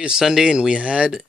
It's Sunday and we had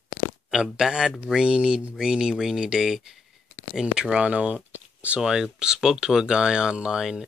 a bad rainy, rainy, rainy day in Toronto. So I spoke to a guy online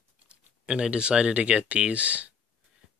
and I decided to get these.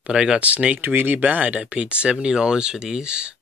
But I got snaked really bad. I paid $70 for these.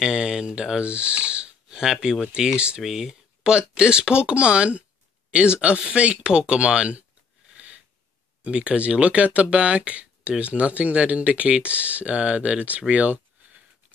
And I was happy with these three. But this Pokemon is a fake Pokemon. Because you look at the back, there's nothing that indicates uh, that it's real.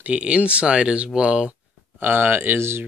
The inside as well uh, is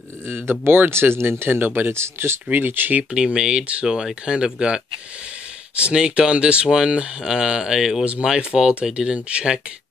the board says Nintendo, but it's just really cheaply made. So I kind of got snaked on this one. Uh, I, it was my fault. I didn't check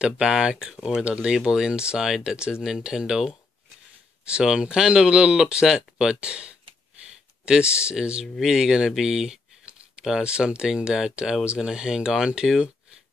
the back or the label inside that says Nintendo. So I'm kind of a little upset, but this is really going to be uh, something that I was going to hang on to,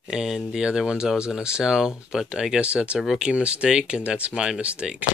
and the other ones I was going to sell. But I guess that's a rookie mistake, and that's my mistake.